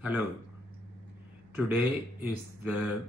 Hello. Today is the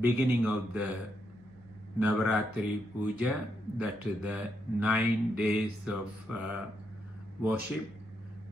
beginning of the Navaratri Puja, that is the nine days of uh, worship,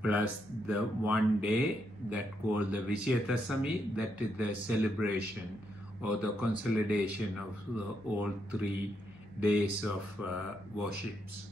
plus the one day that called the Vijayadashami, that is the celebration or the consolidation of the, all three days of uh, worships.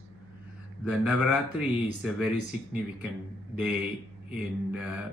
The Navaratri is a very significant day in uh,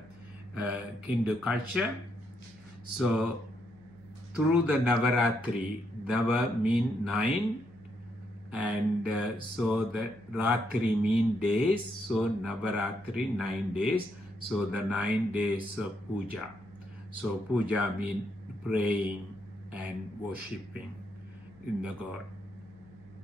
Hindu culture. So, through the Navaratri, Nava mean nine, and uh, so the Ratri mean days. So Navaratri nine days. So the nine days of puja. So puja mean praying and worshipping in the god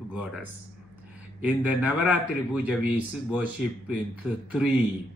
goddess. In the Navaratri puja, we worship in th- three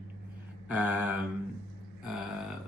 um, uh,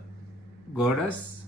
goddess,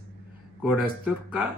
goddess Durga,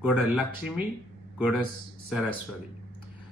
goddess Lakshmi, goddess Saraswati.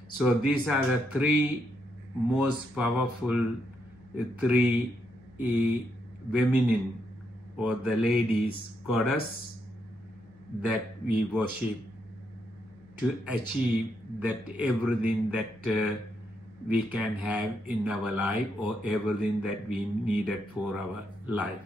So these are the three most powerful three uh, feminine or the ladies goddess that we worship to achieve that everything that uh, we can have in our life or everything that we needed for our life.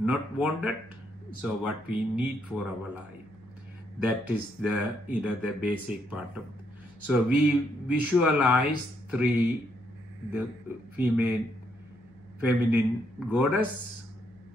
Not wanted, so what we need for our life. That is the you know the basic part of. it. So we visualize three the female feminine goddess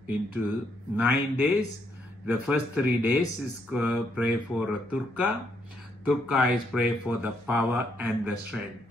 into nine days. The first three days is uh, pray for Durga. Durga is pray for the power and the strength.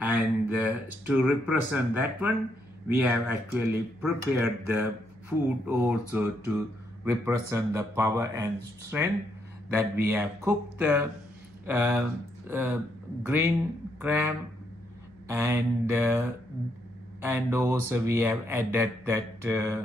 And uh, to represent that one, we have actually prepared the food also to represent the power and strength that we have cooked the uh, uh, green gram and uh, and also we have added that uh,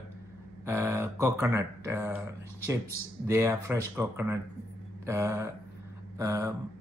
uh, coconut uh, chips. They are fresh coconut um,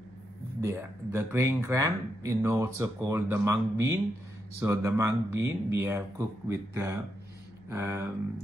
there. The green gram is also called the mung bean. So the mung bean we have cooked with um,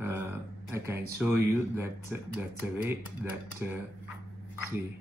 uh, I can show you that that's a way that uh, see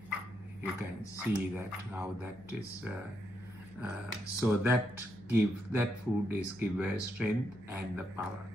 you can see that how that is uh, uh, so that give that food is give strength and the power.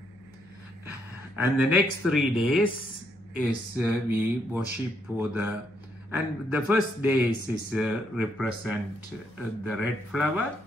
And the next three days is uh, we worship for the and the first days is uh, represent the red flower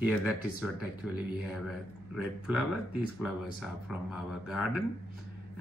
here that is what actually we have a red flower. These flowers are from our garden.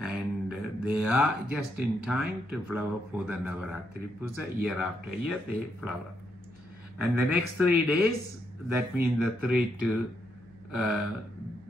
And uh, they are just in time to flower for the Navaratri Puja year after year they flower. And the next three days that means the three to uh,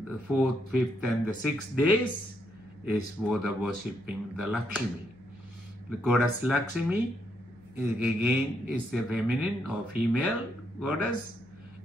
the fourth fifth and the sixth days is for the worshipping the Lakshmi. The goddess Lakshmi is again is a feminine or female goddess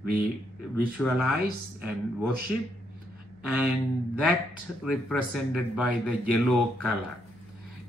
we visualize and worship and that represented by the yellow color.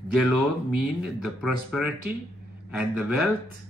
Yellow mean the prosperity and the wealth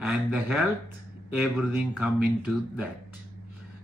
and the health, everything come into that.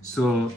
So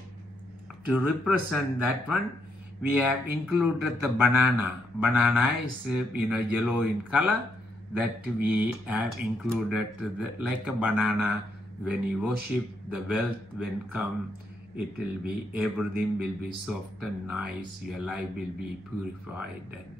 to represent that one, we have included the banana. Banana is you know yellow in color that we have included the, like a banana when you worship the wealth when come it will be everything will be soft and nice. Your life will be purified and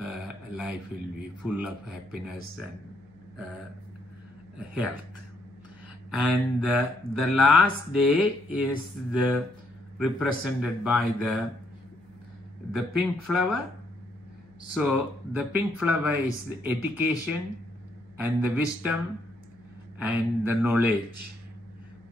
uh, life will be full of happiness and uh, health. And uh, the last day is the represented by the the pink flower. So the pink flower is the education and the wisdom and the knowledge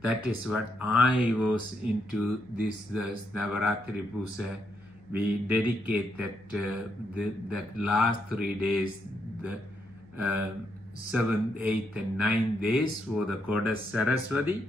that is what I was into this the Navaratri Puja. We dedicate that uh, the, that last three days, the uh, seventh, eighth, and ninth days for the goddess Saraswati.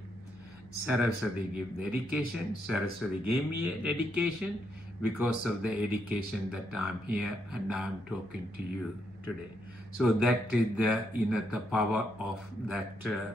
Saraswati give the education. Saraswati gave me a dedication because of the education that I'm here and I'm talking to you today. So that is the you know the power of that. Uh,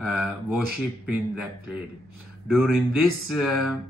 uh, worshiping that lady. During this uh,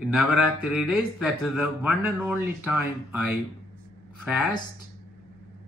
Navaratri days, that is the one and only time I fast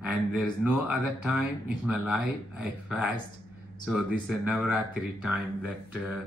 and there is no other time in my life I fast. So this is Navaratri time that uh,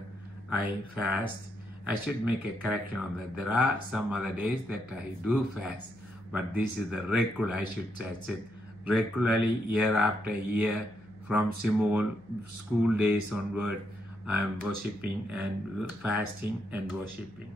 I fast. I should make a correction on that. There are some other days that I do fast, but this is the regular, I should say, regularly year after year from small school days onward, I am worshipping and fasting and worshipping.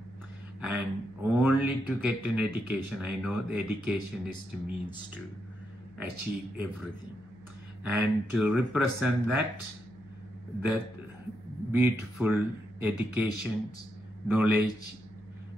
And only to get an education, I know the education is the means to achieve everything. And to represent that, that beautiful education, knowledge,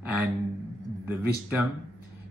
and the wisdom,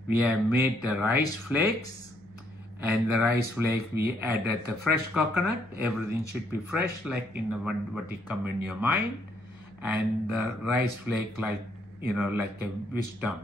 we have made the rice flakes and the rice flake we added the fresh coconut. Everything should be fresh like in the one what it come in your mind. And the rice flake like you know like a wisdom.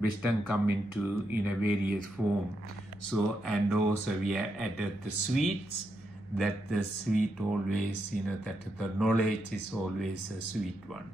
Wisdom come into in a various form. So and also we added the sweets that the sweet always you know that the knowledge is always a sweet one.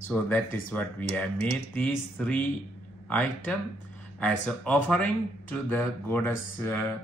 So that is what we have made these three items as an offering to the goddess uh,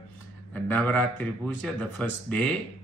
Navaratri Puja, the first day.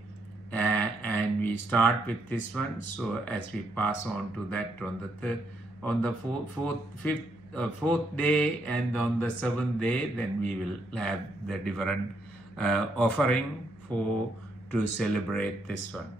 Uh, and we start with this one. So as we pass on to that on the third, on the fourth, fourth fifth, uh, fourth day and on the seventh day, then we will have the different uh, offering for to celebrate this one.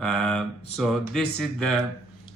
Uh, so this is the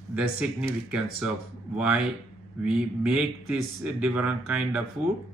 the significance of why we make this different kind of food.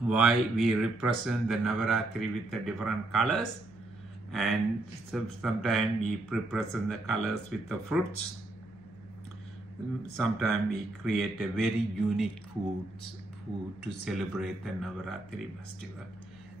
Why? We represent the Navaratri with the different colors. And sometimes we represent the colors with the fruits. Sometimes we create a very unique food, food to celebrate the Navaratri festival.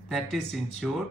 That is in short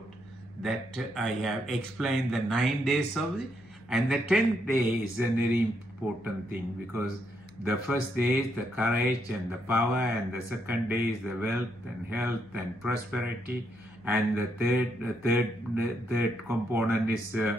that I have explained the nine days of it. And the tenth day is a very important thing because the first day is the courage and the power, and the second day is the wealth and health and prosperity, and the third, the third, the third component is uh,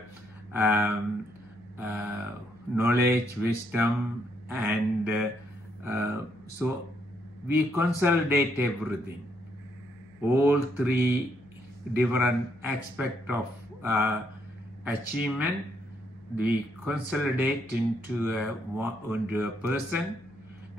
um, uh, knowledge, wisdom, and uh, uh so we consolidate everything. All three different aspect of uh, achievement we consolidate into a, into a person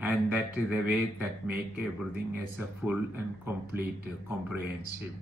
and that is the way that make everything as a full and complete uh, comprehensive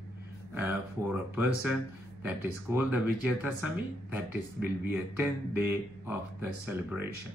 uh, for a person. That is called the Vijayadashami that is will be a 10th day of the celebration.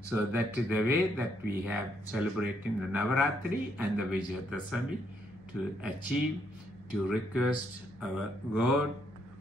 So that is the way that we have celebrating the Navaratri and the Vijayadashami to achieve to request our God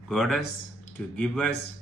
goddess to give us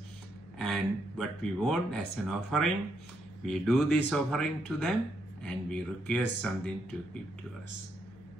and what we want as an offering, we do this offering to them and we request something to give to us.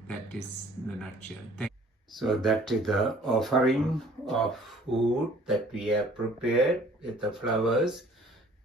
That is the nutshell. Thank so that is the offering of food that we have prepared with the flowers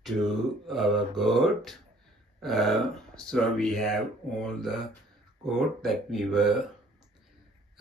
to our God. Uh, so we have all the code that we were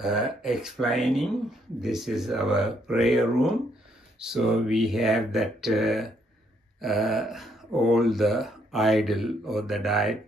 uh, explaining. This is our prayer room so we have that uh, uh, all the idol or the di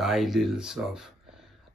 idols of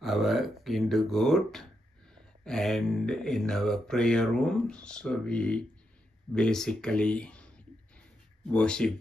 our Hindu god and in our prayer room. So we basically worship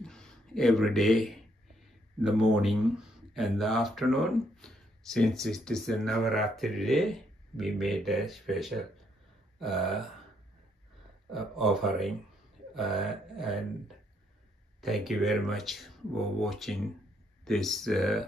every day, the morning and the afternoon. Since it is a Navaratri day, we made a special uh, uh, offering uh, and thank you very much for watching this uh,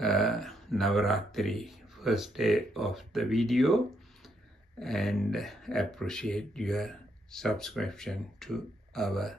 uh, Navaratri first day of the video and appreciate your subscription to our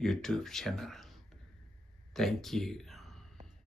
YouTube channel. Thank you.